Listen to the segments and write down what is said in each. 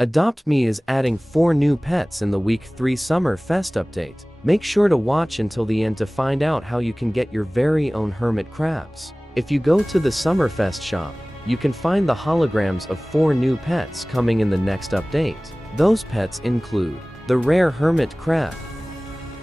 Adopt Me is adding 4 new pets in the Week 3 Summer Fest update. Make sure to watch until the end to find out how you can get your very own hermit crabs. If you go to the Summerfest shop, you can find the holograms of 4 new pets coming in the next update. Those pets include the rare hermit crab,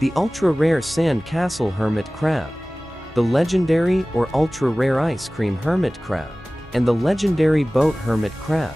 the ultra rare sand castle hermit crab, the legendary or ultra rare ice cream hermit crab, and the legendary boat hermit crab.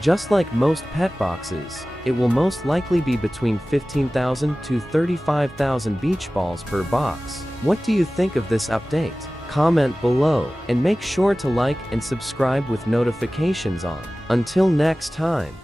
Just like most pet boxes, it will most likely be between 15,000 to 35,000 beach balls per box. What do you think of this update? Comment below, and make sure to like and subscribe with notifications on. Until next time.